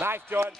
Nice, Jordan.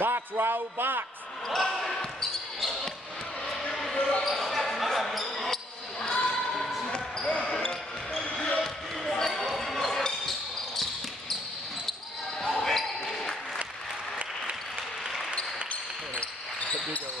Box, Raul, box.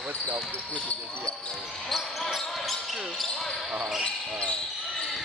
Let's go. Let's put it here. True. Uh, uh,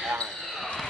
Aaron.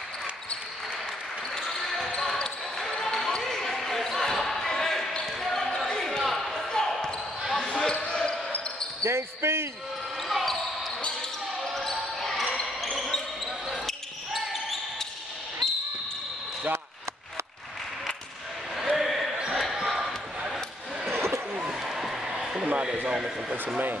Chicago a on from man.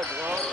Good, bro.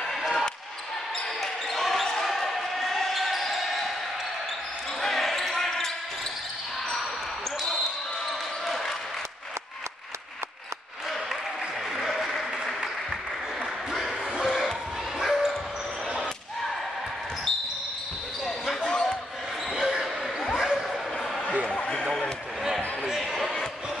Yeah, you know anything about police.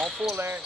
Come on, Larry.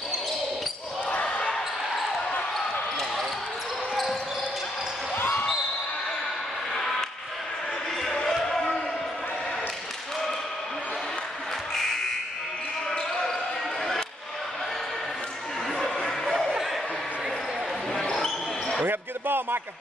We have to get the ball, Micah.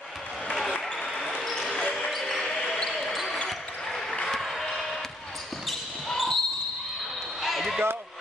There you go.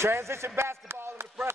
Transition basketball under pressure.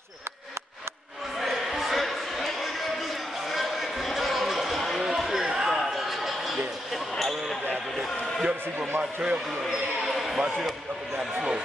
Yeah, I really got it. You ought to see what Montrell be on there. Montrell be up and down the floor.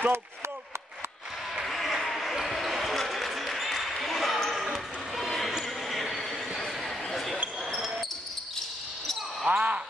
Stroke, stroke. Ah.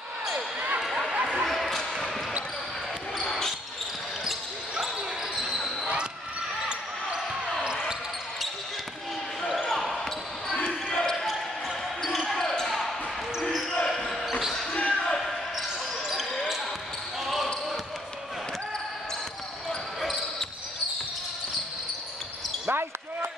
Nice, Jordan.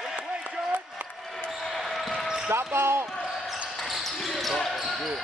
Good play, Jordan. Stop ball. Oh, good.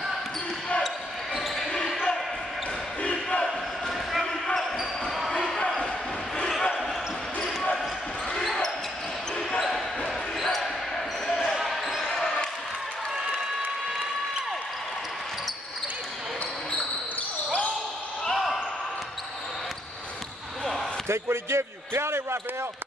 Take what he give you. Get out of here, Raphael.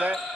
What's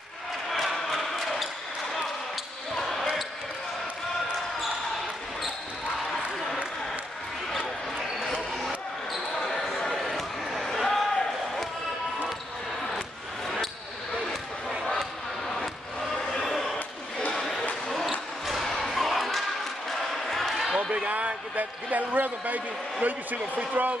that, get that rhythm, baby. You know, you can see the free throws.